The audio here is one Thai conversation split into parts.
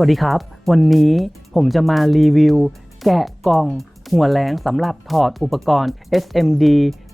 วัสดีครับ วันนี้ผมจะมารีวิว แกะกล่องหัวแหลงสำหรับถอดอุปกรณ์ SMD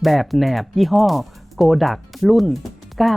แบบแหนบยี่ห้อ Kodak รุ่น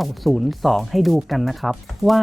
902 ให้ดูกันนะครับ ว่า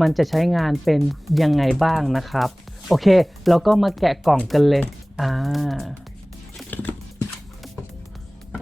มันจะใช้งานเป็นยังไงบ้างนะครับ โอเค เราก็มาแกะกล่องกันเลยอ่า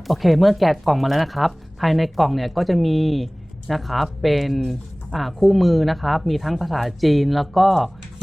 โอเค เมื่อแกะกล่องมาแล้วนะครับ ภายในกล่องเนี่ยก็จะมีนะครับเป็นคู่มือนะครับ มีทั้งภาษาจีนแล้วก็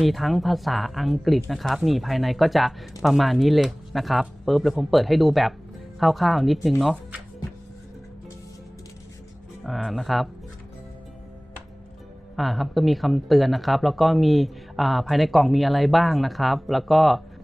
มีทั้งภาษาอังกฤษนะครับนี่ภายในก็จะประมาณนี้เลยนะครับปุ๊บเดี๋ยวผมเปิดให้ดูแบบคร่าวๆนิดนึงเนาะอ่านะครับอ่าครับก็มีคำเตือนนะครับ แล้วก็มีอ่าภายในกล่องมีอะไรบ้างนะครับ แล้วก็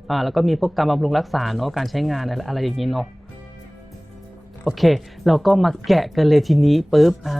อ่าแล้วก็มีพวกการบำรุงรักษาเนาะการใช้งานอะไรอะไรอย่างนี้เนาะโอเค เราก็มาแกะกันเลยทีนี้ปุ๊บอ่า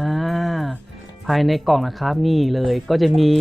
ภายในกล่องนะครับนี่เลยก็จะมี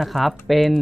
นะครับ เป็น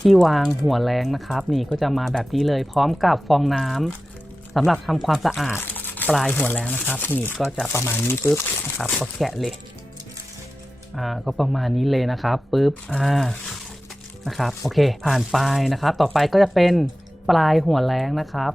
ที่วางหัวแรงนะครับ นี่ก็จะมาแบบนี้เลยพร้อมกับฟองน้ำสำหรับทำความสะอาดปลายหัวแรงนะครับ นี่ก็จะประมาณนี้ปุ๊บนะครับก็แกะเลยอ่าก็ประมาณนี้เลยนะครับปุ๊บอ่านะครับโอเค ผ่านไปนะครับ ต่อไปก็จะเป็นปลายหัวแรงนะครับ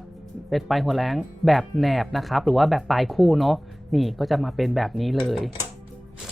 เป็นปลายหัวแรงแบบแหนบนะครับ หรือว่าแบบปลายคู่เนาะนี่ก็จะมาเป็นแบบนี้เลย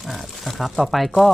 อ่านะครับ ต่อไปก็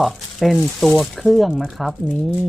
เป็นตัวเครื่องนะครับ นี่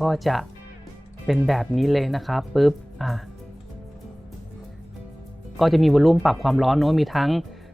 ก็จะเป็นแบบนี้เลยนะครับปุ๊บอ่าก็จะมีวอลลุ่มปรับความร้อนเนาะมีทั้ง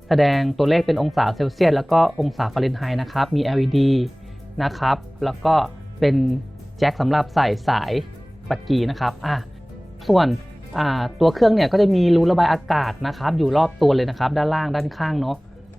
แสดงตัวเลขเป็นองศาเซลเซียสแล้วก็องศาฟาเรนไฮต์นะครับ มี LED นะครับ แล้วก็เป็นแจ็คสำหรับใส่สายปัจจีนะครับอะส่วนอ่าตัวเครื่องเนี่ยก็จะมีรูระบายอากาศนะครับ อยู่รอบตัวเลยนะครับ ด้านล่างด้านข้างเนาะ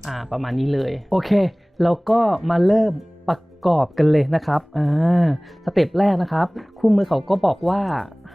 อ่าประมาณนี้เลย โอเค แล้วก็มาเริ่ม กอบกันเลยนะครับอ่าสเต็ปแรกนะครับ คู่มือเขาก็บอกว่า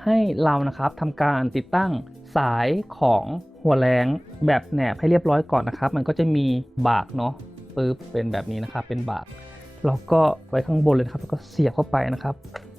ให้เรานะครับทำการติดตั้งสายของหัวแรงแบบแหนบให้เรียบร้อยก่อนนะครับ มันก็จะมีบากเนาะปึ๊บเป็นแบบนี้นะครับ เป็นบากเราก็ไว้ข้างบนเลยครับแล้วก็เสียบเข้าไปนะครับ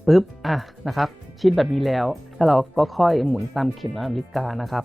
ปุ๊บอะนะครับ ชิดแบบนี้แล้วแล้วเราก็ค่อยหมุนตามเข็มนาฬิกานะครับ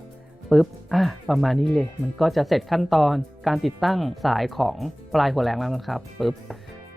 ปุ๊บอะประมาณนี้เลย มันก็จะเสร็จขั้นตอนการติดตั้งสายของปลายหัวแรงแล้วนะครับปุ๊บ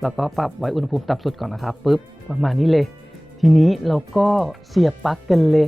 แล้วก็ปรับไว้อุณหภูมิต่ำสุดก่อนนะครับปุ๊บประมาณนี้เลย ทีนี้เราก็เสียบปลั๊กกันเลย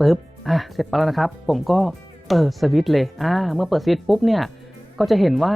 ปุ๊บอะเสร็จปลั๊กแล้วนะครับ ผมก็เปิดสวิตช์เลยอ่าเมื่อเปิดสวิตช์ปุ๊บเนี่ยก็จะเห็นว่า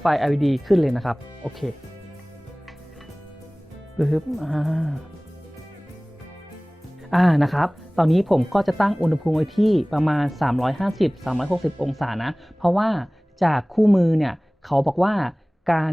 ไฟ LED ขึ้นเลยนะครับโอเคปึ๊บอ่าอ่านะครับ ตอนนี้ผมก็จะตั้งอุณหภูมิไว้ที่ประมาณ 350-360 องศานะ เพราะว่าจากคู่มือเนี่ย เขาบอกว่าการ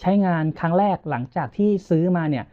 ใช้งานครั้งแรกหลังจากที่ซื้อมาเนี่ย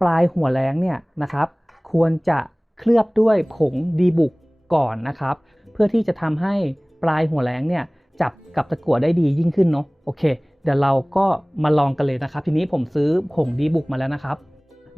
ปลายหัวแรงเนี่ยนะครับควรจะเคลือบด้วยผงดีบุกก่อนนะครับ เพื่อที่จะทำให้ปลายหัวแรงเนี่ยจับกับตะกั่วได้ดียิ่งขึ้นเนาะโอเค เดี๋ยวเราก็มาลองกันเลยนะครับ ทีนี้ผมซื้อผงดีบุกมาแล้วนะครับ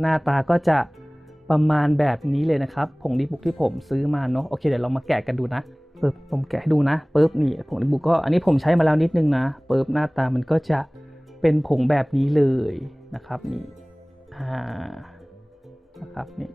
หน้าตาก็จะประมาณแบบนี้เลยนะครับผงดีบุกที่ผมซื้อมาเนาะโอเคเดี๋ยวเรามาแกะกันดูนะปึ๊บผมแกะให้ดูนะปึ๊บนี่ผงดีบุกก็อันนี้ผมใช้มาแล้วนิดนึงนะปึ๊บหน้าตามันก็จะ เป็นผงแบบนี้เลยนะครับนี่อ่านะครับนี่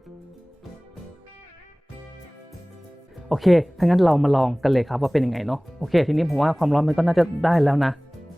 โอเคถ้างั้นเรามาลองกันเลยครับว่าเป็นยังไงเนาะโอเค ทีนี้ผมว่าความร้อนมันก็น่าจะได้แล้วนะ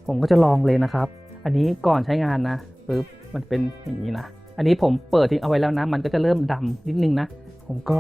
ผมก็จะลองเลยนะครับ อันนี้ก่อนใช้งานนะปึ๊บมันเป็นอย่างนี้นะ อันนี้ผมเปิดทิ้งเอาไว้แล้วนะ มันก็จะเริ่มดำนิดนึงนะ ผมก็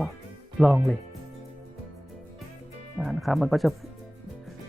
ลองเลยนะครับ มันก็จะ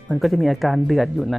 มันก็จะมีอาการเดือดอยู่ใน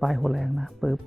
ปลายหัวแรงนะปึ๊บ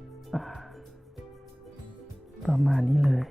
ประมาณนี้เลย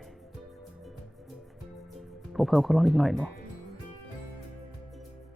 ผมเพิ่มควาร้อนอีกหน่อยเนาะ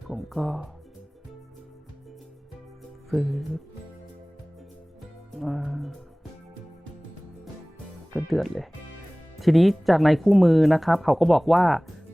ผมก็ฟืบอ่าก็เดือดเลย ทีนี้จากในคู่มือนะครับ เขาก็บอกว่า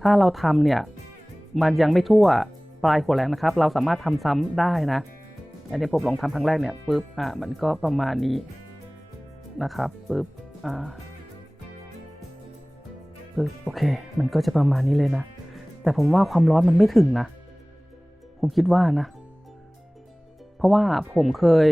ถ้าเราทำเนี่ย มันยังไม่ทั่วปลายหัวแรงนะครับ เราสามารถทำซ้ำได้นะ อันนี้ผมลองทำครั้งแรกเนี่ยปุ๊บอ่ามันก็ประมาณนี้ นะครับปุ๊บอ่าปุ๊บโอเค มันก็จะประมาณนี้เลยนะ แต่ผมว่าความร้อนมันไม่ถึงนะ ผมคิดว่านะ เพราะว่าผมเคย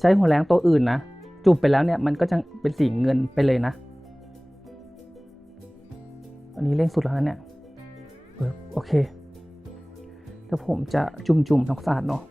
ใช้หัวแรงตัวอื่นนะ จุบไปแล้วเนี่ยมันก็จะเป็นสีเงินไปเลยนะ อันนี้เร่งสุดแล้วนะเนี่ยเปิดโอเคแล้วผมจะจุ่มๆทำความสะอาดเนาะ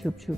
ชุบชุ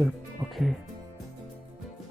ปึ๊บโอเค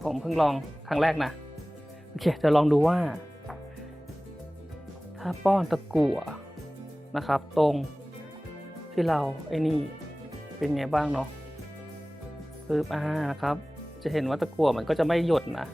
ผมเพิ่งลองครั้งแรกนะ โอเคจะลองดูว่า ถ้าป้อนตะกั่วนะครับ ตรงที่เราไอ้นี่เป็นไงบ้างเนาะปึ๊บอ่านะครับ จะเห็นว่าตะกั่วมันก็จะไม่หยดนะ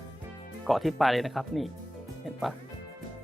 เกาะที่ปลายเลยนะครับ นี่เห็นปะ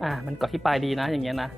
อ่า มันเกาะที่ปลายดีนะ อย่างเงี้ยนะ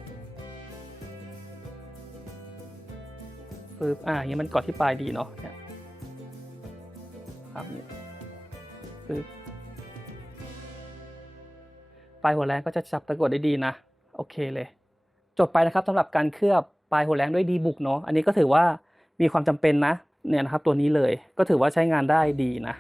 ปึ๊บอ่าอย่างเงี้ยมันเกาะที่ปลายดีเนาะเนี่ย ครับนี่ปึ๊บปลายหัวแรงก็จะจับตะกั่วได้ดีนะ โอเคเลยจบไปนะครับสำหรับการเคลือบปลายหัวแรงด้วยดีบุกเนาะอันนี้ก็ถือว่ามีความจำเป็นนะเนี่ยนะครับตัวนี้เลยก็ถือว่าใช้งานได้ดีนะ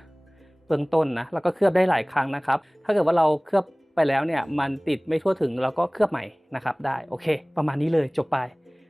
เบื้องต้นนะแล้วก็เคลือบได้หลายครั้งนะครับ ถ้าเกิดว่าเราเคลือบไปแล้วเนี่ยมันติดไม่ทั่วถึงเราก็เคลือบใหม่นะครับได้โอเค ประมาณนี้เลยจบไป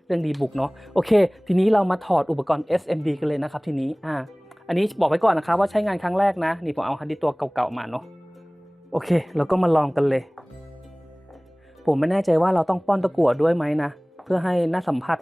เรื่องดีบุกเนาะโอเค ทีนี้เรามาถอดอุปกรณ์ SMD กันเลยนะครับทีนี้อ่า อันนี้บอกไว้ก่อนนะครับว่าใช้งานครั้งแรกนะ นี่ผมเอาฮันดี้ตัวเก่าๆมาเนาะโอเค เราก็มาลองกันเลย ผมไม่แน่ใจว่าเราต้องป้อนตะกั่วด้วยไหมนะ เพื่อให้หน้าสัมผัส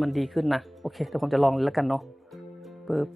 มันดีขึ้นนะ โอเคแต่ผมจะลองเลยแล้วกันเนาะปึ๊บ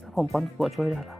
ถ้าผมป้อนตะกั่วช่วยได้ล่ะ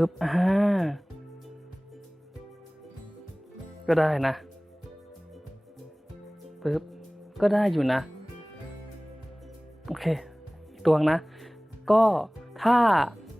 ปึ๊บอ่าก็ได้นะปึ๊บก็ได้อยู่นะ โอเคตัวนะ ก็ถ้า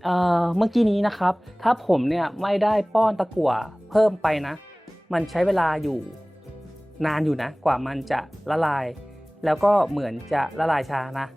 เอ่อเมื่อกี้นี้นะครับ ถ้าผมเนี่ยไม่ได้ป้อนตะกั่วเพิ่มไปนะ มันใช้เวลาอยู่นานอยู่นะ กว่ามันจะละลาย แล้วก็เหมือนจะละลายช้านะ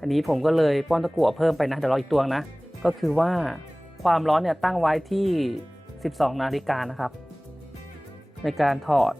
อันนี้ผมก็เลยป้อนตะกั่วเพิ่มไปนะ เดี๋ยวรออีกตัวนะ ก็คือว่า ความร้อนเนี่ยตั้งไว้ที่ 12 นาฬิกานะครับ ในการถอด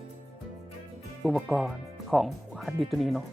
อุปกรณ์ของฮัดดิสก์ตัวนี้เนาะ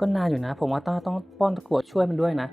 ก็นานอยู่นะ ผมว่าต้องต้องป้อนตะกรวดช่วยมันด้วยนะ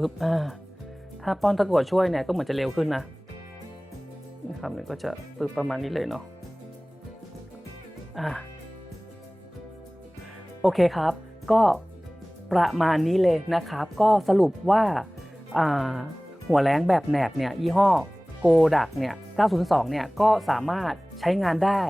ปึ๊บอ่าถ้าป้อนตะกั่วช่วยเนี่ยก็เหมือนจะเร็วขึ้นนะนะครับเนี่ยก็จะปึ๊บประมาณนี้เลยเนาะอ่าโอเคครับ ก็ประมาณนี้เลยนะครับ ก็สรุปว่าหัวแรงแบบแหนบเนี่ยยี่ห้อโกดักเนี่ย 902 เนี่ยก็สามารถใช้งานได้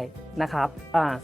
นะครับ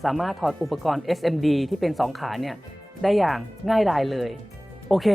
สามารถถอดอุปกรณ์ SMD ที่เป็น 2 ขาเนี่ยได้อย่างง่ายดายเลย โอเค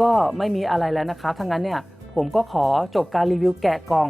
ก็ไม่มีอะไรแล้วนะครับทั้งนั้นเนี่ยผมก็ขอจบการรีวิวแกะกล่อง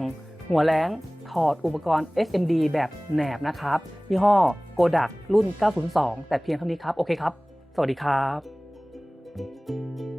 หัวแรงถอดอุปกรณ์ SMD แบบแหนบนะครับยี่ห้อโกดักรุ่น 902 แต่เพียงเท่านี้ครับ โอเคครับ สวัสดีครั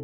บ